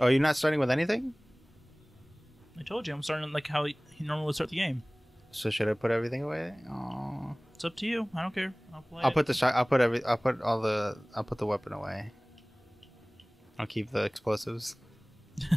Oh, you're not starting with anything? I told you I'm starting like how he normally would start the game. So should I put everything away? Oh. It's up to you. I don't care. I'll play. I'll it. put the shot. I'll put every. I'll put all the. I'll put the weapon away. I'll keep the explosives.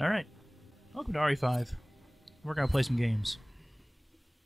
All right. Welcome to RE5. We're gonna play some games.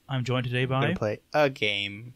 I'm joined today by gonna play a game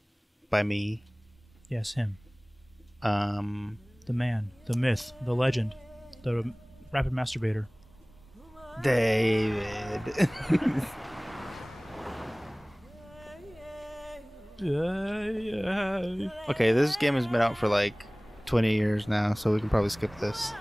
by me. yes him, Um, the man, the myth, the legend, the rapid masturbator. David. Okay, this game has been out for like 20 years now, so we can probably skip this.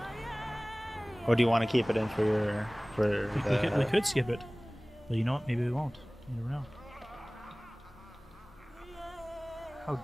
Or do you want to keep it in for your for We, we could, we could skip it, but you know what? Maybe we won't. You never know. How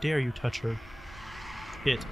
dare you touch her? It,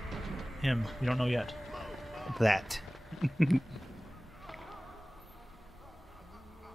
him. You don't know yet. That.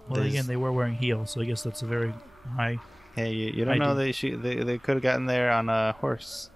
Well, There's- again, they were wearing heels, so I guess that's a very high. Hey, you, you don't know they she, they they could have gotten there on a horse.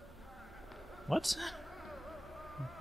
What?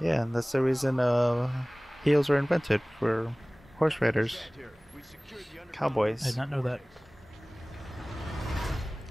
Yeah, and that's the reason uh, heels were invented for horse riders, cowboys. I did not know that.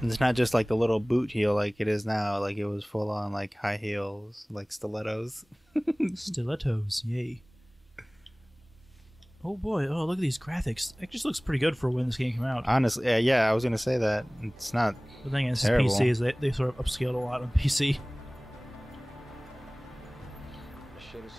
And it's not just like the little boot heel like it is now. Like it was full on like high heels, like stilettos. Stilettos, yay. Oh boy, oh look at these graphics. It just looks pretty good for when this game came out. Honestly, yeah, yeah, I was gonna say that. It's not. The thing is, Terrible. PC is they, they sort of upscaled a lot on PC.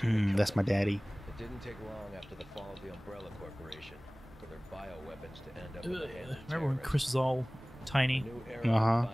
Mm, that's my daddy. It didn't take long after the fall of the Umbrella Corporation for their bioweapons to end up in the Ugh, hands of Remember when. Chris was all tiny? Uh-huh.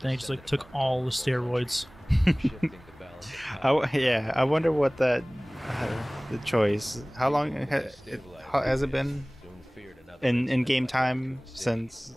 Then he just like took all the steroids. humanity, the balance of I power. w- yeah, I wonder what that uh, the choice. How long ha- it, how, has it been? Soon feared another in- in-game time since-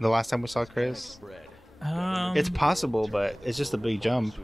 The last time we saw Chris. Um, It's possible, but it's just a big jump.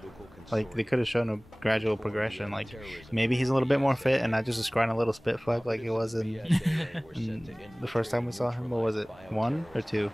Like they could have shown a gradual progression. Like maybe he's a little bit more fit and not just a scrawny little spit fuck like it was in, in the first time we saw him. What was it? One or two?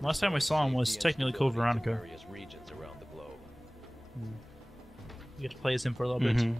last time we saw him was technically Code Veronica. Various regions around the globe. We get to play as him for a little bit.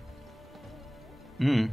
Mm.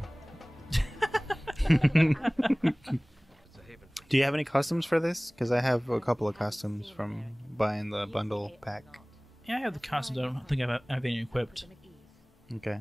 Do you have any customs for this? Because I have a couple of customs from buying the bundle pack. Yeah, I have the costumes. I don't think I have, I have any equipped. Okay.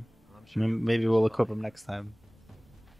Maybe we'll equip them next time.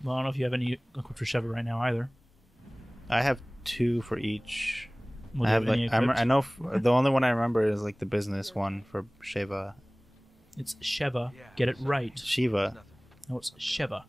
Well, I don't know if you have any equipped for Sheva right now either. I have two for each. Well, I do you have like I'm. I know f- the only one I remember is like the business one for Shiva. It's Sheva. Get it right. Shiva, No, it's Sheva.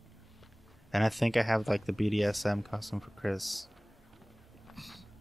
and I think I have like the BDSM costume for Chris.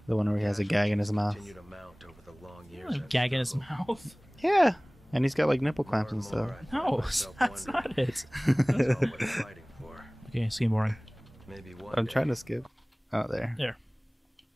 The one where he has a gag in his mouth. Continue to mount over the long A gag in his mouth. Yeah, and he's got like nipple clamps and stuff. No, that's not it. That's all worth fighting for. Okay, it's getting boring. I'm trying to skip. Oh, there. There.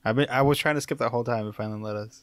I've been. I was trying to skip that whole time, but finally let us.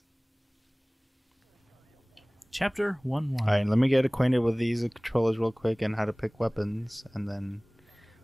Chapter 1 1. All right, let me get acquainted with these controllers real quick and how to pick weapons, and then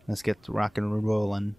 let's get rock and rolling.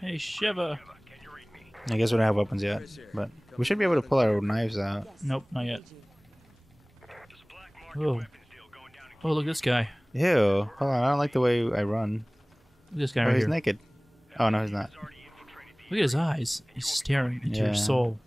Hey, Sheva. I guess we don't have weapons yet, but we should be able to pull our knives out. Nope, not yet. Oh. Oh, look at this guy. Ew! Hold on, I don't like the way I run. Look at this guy Oh, right he's here. naked. Oh no, he's not. Look at his eyes. He's staring into Yeah. your soul.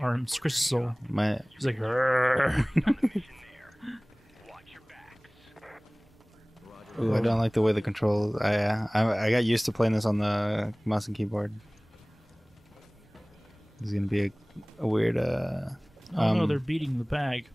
Or soul. My He's like. Ooh, I don't like the way the controls. I, uh, I I got used to playing this on the mouse and keyboard. This is gonna be a, a weird. Uh, oh no, Um, they're beating the bag.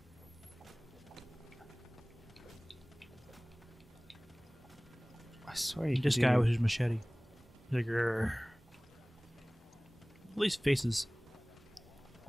I swear you This guy with his machete. He's like. All these faces.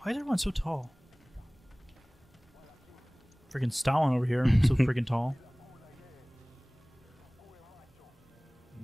Why is everyone so tall? Freaking Stalin over here, so freaking tall.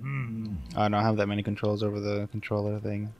Mm. I don't have that many controls over the controller thing.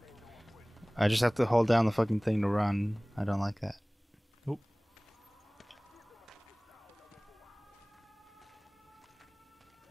I just have to hold down the fucking thing to run. I don't like that. Nope.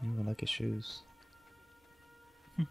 Ooh, I like his shoes. Hmm.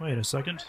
Wait a second.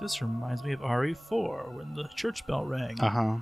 This reminds me of RE4 when the church bell rang. Uh huh.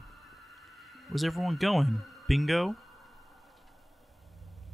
Where's everyone going? Bingo?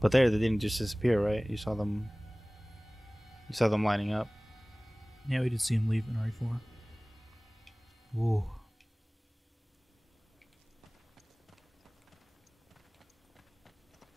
But there, they didn't just disappear, right? You saw them. You saw them lining up. Yeah, we did see him leave in RE4. Whoa.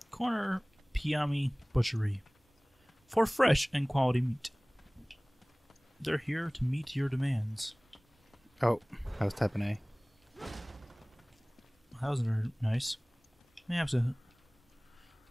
Corner Piami Butchery. For fresh and quality meat. They're here to meet your demands. Oh, I was typing A. That was very nice. Yeah, absolutely.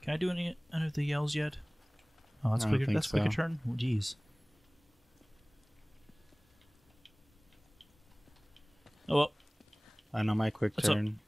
Can I do any, any of the yells yet? Oh, that's I don't quicker. think That's quicker so. turn. Oh, jeez. Oh well. I know my quick What's up? turn.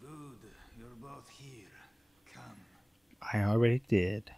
Good, you're both here. Come. I already did.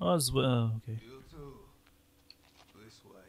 Oh, that's, uh, okay. You too. This way.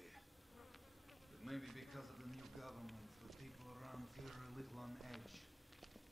But maybe because of the new government, the people around here are a little on edge.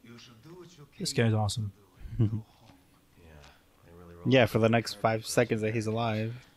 You should do what you can. This guy's awesome. to do and go home. Yeah, really Yeah, for the next five seconds that that. he's alive.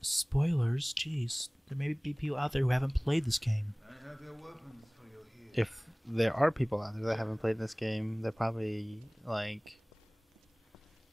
Spoilers, jeez. There may be people out there who haven't played this game. I have your weapons for you here. If there are people out there that haven't played this game, they're probably like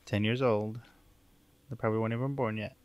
10 years old. They probably weren't even born yet.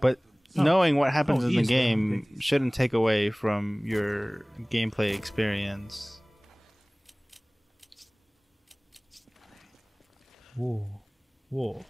But weapons. Oh. knowing what happens Oh, in the easily. game shouldn't take away from your gameplay experience. Whoa. Whoa.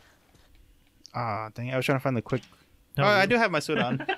Ah, dang it, I was trying to find the quick. No, oh, I do have my suit on.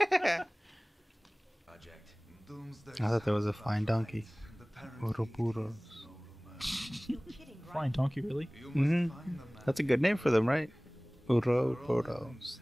I thought there was a flying donkey. The Ouroboros. Flying donkey, really? You must Mhm. find them, man. That's a good name for them, right? Ouroboros.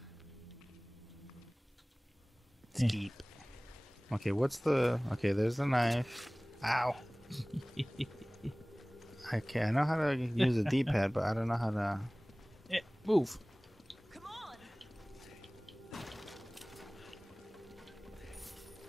Eh. Steep. Okay, what's the. Okay, there's the knife. Ow. Okay, I know how to use a D-pad, but I don't know how to. Eh, move. Come on!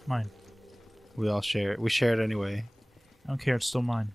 Mine. We all share it. We share it anyway. I don't care, it's still mine.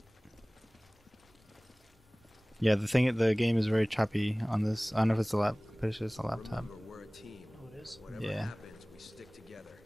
Yeah, the thing, the game is very choppy on this. I don't know if it's a lap, but it's just a laptop. Remember, we're a team. Oh, it is? Whatever Yeah. happens, we stick together.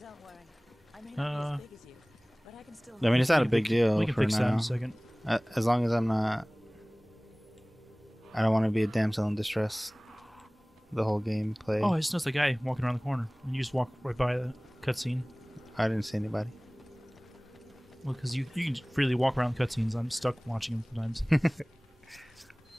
Don't worry. I may Uh, be as big as you, but I can still. I mean, it's not a We big can- deal We can for fix that in a second. A- As long as I'm not. I don't want to be a damsel in distress. The whole game play. Oh, I just noticed the guy walking around the corner. And you just walk right by the cutscene. I didn't see anybody. Well, because you, you can freely walk around cutscenes. I'm stuck watching them sometimes.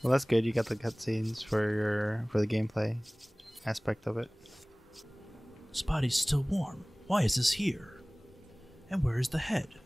Well, that's good. You got the cutscenes for your for the gameplay aspect of it. This body's still warm. Why is this here? And where is the head?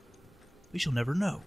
We shall never know.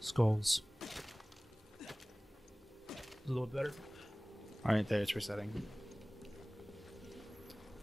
Skulls. Is a little better? All right, there it's resetting.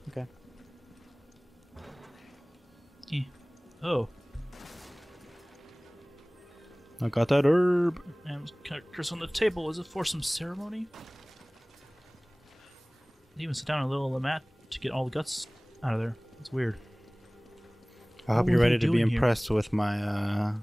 Okay. Eh. Oh, I got that herb. and kind curse on the table. Is it for some ceremony? They even sit down on a little mat to get all the guts out of there. It's weird. I hope What you're ready to be doing here? impressed with my uh,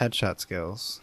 headshot skills.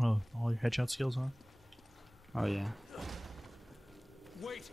Oh, all your headshot skills, huh? Oh yeah. Wait!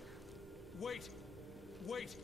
Wait! Wait!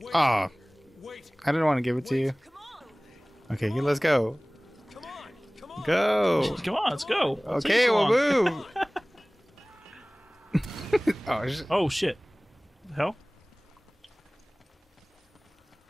Wait! Oh, Wait! I didn't want to give it to you. Come on! Okay, let's go. Come on! Come on! Go. Come on, let's go. What's Okay, we'll move. oh, sh- Oh shit! The hell?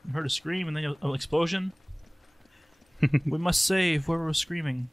I heard a scream and then an explosion. we must save where we're screaming.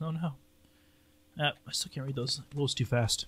Oh no. Uh, I still can't read those. Loads too fast.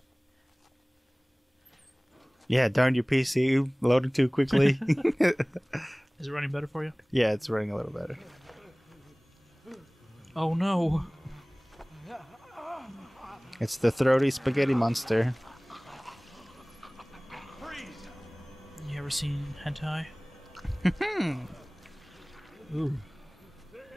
Yeah, darn your PC loaded too quickly. Is it running better for you? yeah, it's running a little better. Oh no. It's the throaty spaghetti monster. You ever seen hentai? Ooh.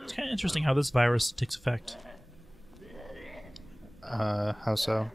It's kind of interesting how this virus takes effect. Uh, how so?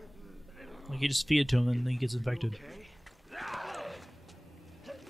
Like you just feed it to him and then he gets infected.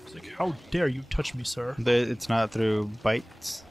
It's like, how dare you touch me, sir? The, it's not through bites.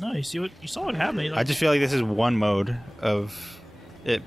No, you see what you saw what happened. I just feel like this is one mode of it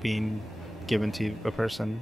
being given to a person.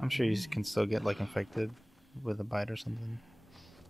I'm sure you can still get like infected with a bite or something.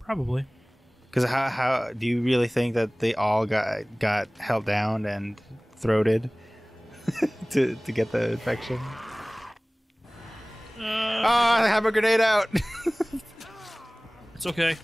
probably. Because how how do you really think that they all got got held down and throated to to get the infection? Uh, Ah, I have a grenade out. it's okay.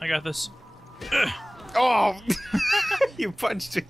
I got this. oh, you punched it.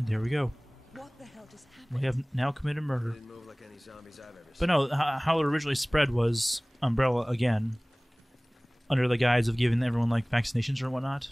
There we go. What the hell just happened? We have now committed murder. Like any zombies I've ever seen. But no, how, how it originally spread was Umbrella again, under the guise of giving everyone like vaccinations or whatnot.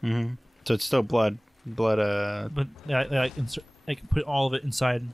hmm So it's still blood, blood. Uh, But I, like, insert, like put all of it inside,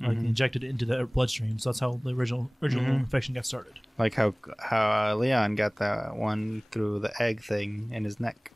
like Mhm. injected it into the bloodstream. So that's how the original original Mhm. infection got started. like how how uh, Leon got that one through the egg thing in his neck.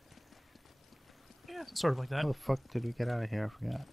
Yeah, sort of like that. How the fuck did we get out of here? I forgot.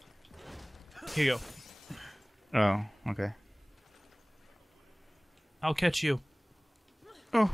Here you go. Oh, okay. I'll catch you. Oh.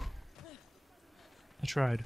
I tried.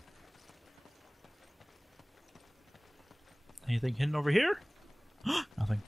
Anything hidden over here? Nothing.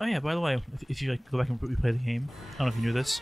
Oh yeah, by the way, if, if you like go back and replay the game, I don't know if you knew this.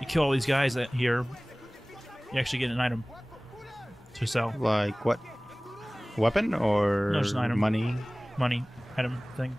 You kill all these guys that here, you actually get an item to sell. Like what? Weapon or No, just an item. money? Money item thing.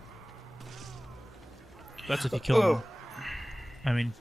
That's if you kill them. I mean,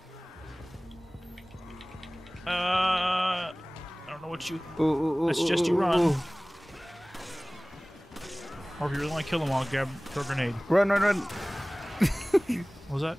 uh, I don't know what you I suggest you run. Or if you really want to kill them all, grab throw a grenade. Run, run, run! What was that?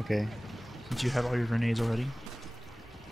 Okay. Did you have all your grenades already.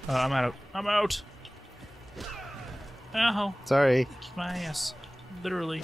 Uh, I'm out. I'm out! Ow! Sorry. Kick my ass. Literally.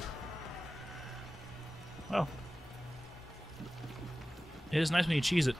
Oh. It is nice when you cheese it.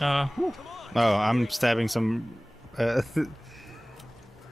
Uh, whew. Oh, I'm stabbing some. Uh,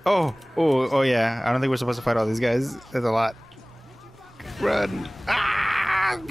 oh, oh, oh yeah. I don't think we're supposed to fight all these guys. There's a lot. Run! Ah!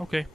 Okay.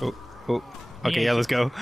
Oh, oh. Okay, Yeah, yeah, let's go.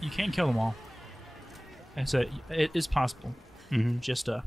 You can't kill them all. I said it is possible. hmm Just uh,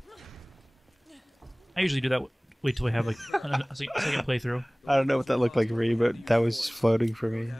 I usually do that. Wait till we have like a, a second second playthrough. I don't know what that looked like for me, but that was floating for me.